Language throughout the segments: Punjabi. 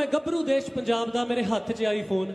ਮੈਂ ਗੱਭਰੂ ਦੇਸ਼ ਪੰਜਾਬ ਦਾ ਮੇਰੇ ਹੱਥ 'ਚ ਆਈ ਫੋਨ।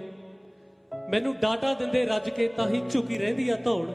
ਮੈਨੂੰ ਡਾਟਾ ਦਿੰਦੇ ਰੱਜ ਕੇ ਤਾਂ ਹੀ ਝੁਕੀ ਰਹਿੰਦੀ ਆ ਧੌਣ।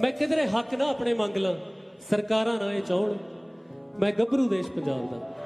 ਮੈਂ ਕਿਧਰੇ ਹੱਕ ਨਾ ਆਪਣੇ ਮੰਗ ਲਾਂ, ਸਰਕਾਰਾਂ ਨਾ ਇਹ ਚਾਹਣ। ਮੈਂ ਗੱਭਰੂ ਦੇਸ਼ ਪੰਜਾਬ ਦਾ।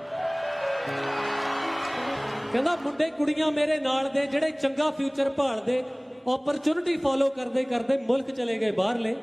ਕਹਿੰਦਾ, ਮੁੰਡੇ ਕੁੜੀਆਂ ਮੇਰੇ ਨਾਲ ਦੇ, ਜਿਹੜੇ ਚੰਗਾ ਫਿਊਚਰ ਭਾਲਦੇ ਓਪਰਚੁਨਿਟੀ ਫੋਲੋ ਕਰਦੇ ਕਰਦੇ ਮੁਲਕ ਚਲੇ ਗਏ ਬਾਹਰਲੇ।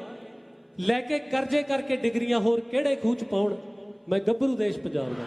ਲੈ ਕੇ ਕਰਜ਼ੇ ਕਰਕੇ ਡਿਗਰੀਆਂ ਹੋਰ ਕਿਹੜੇ ਖੂਹ ਚ ਪਾਉਣ? ਮੈਂ ਗੱਭਰੂ ਦੇਸ਼ ਪੰਜਾਬ ਦਾ।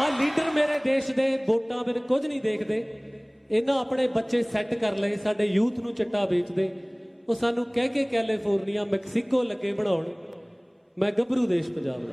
ਆ ਲੀਡਰ ਮੇਰੇ ਦੇਸ਼ ਦੇ ਵੋਟਾਂ ਬਿਨ ਕੁਝ ਨਹੀਂ ਦੇਖਦੇ। ਇਹਨਾਂ ਆਪਣੇ ਬੱਚੇ ਸੈੱਟ ਕਰ ਲਏ, ਸਾਡੇ ਯੂਥ ਨੂੰ ਚਿੱਟਾ ਵੇਚਦੇ। ਉਹ ਸਾਨੂੰ ਕਹਿ ਕੇ ਕੈਲੀਫੋਰਨੀਆ ਮੈਕਸੀਕੋ ਲੱਗੇ ਬਣਾਉਣ। ਮੈਂ ਗੱਭਰੂ ਦੇਸ਼ ਪੰਜਾਬ ਦਾ।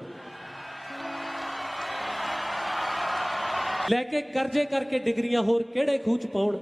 ਲੈ ਕੇ ਕਰਜ਼ੇ ਕਰਕੇ ਡਿਗਰੀਆਂ ਹੋਰ ਕਿਹੜੇ ਖੂਹ ਚ ਪਾਉਣ?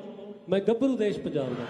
ਮੈਂ ਗੱਭਰੂ ਦੇਸ਼ ਪੰਜਾਬ ਦਾ।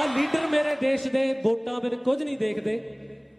ਆ ਲੀਡਰ ਮੇਰੇ ਦੇਸ਼ ਦੇ ਵੋਟਾਂ ਬਿਨ ਕੁਝ ਨਹੀਂ ਦੇਖਦੇ।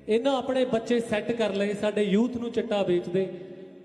ਇਹਨਾਂ ਆਪਣੇ ਬੱਚੇ ਸੈੱਟ ਕਰ ਲਏ, ਸਾਡੇ ਯੂਥ ਨੂੰ ਚਿੱਟਾ ਵੇਚਦੇ।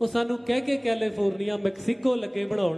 ਉਹ ਸਾਨੂੰ ਕਹਿ ਕੇ ਕੈਲੀਫੋਰਨੀਆ ਮੈਕਸੀਕੋ ਲੱਗੇ ਬਣਾਉਣ।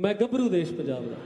ਮੈਂ ਗੱਭਰੂ ਦੇਸ਼ ਪੰਜਾਬ ਦਾ।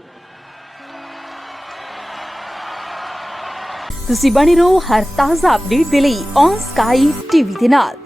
ਤੁਸੀਂ ਬਣੇ ਰਹੋ ਹਰ ਤਾਜ਼ਾ ਅਪਡੇਟ ਦੇ ਲਈ ਔਨ ਸਕਾਈ ਟੀਵੀ ਦੇ ਨਾਲ।